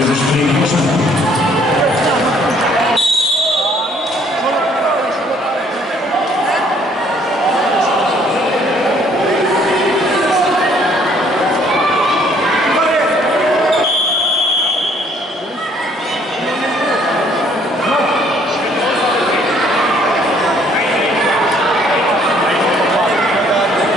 This is Steve Wilson.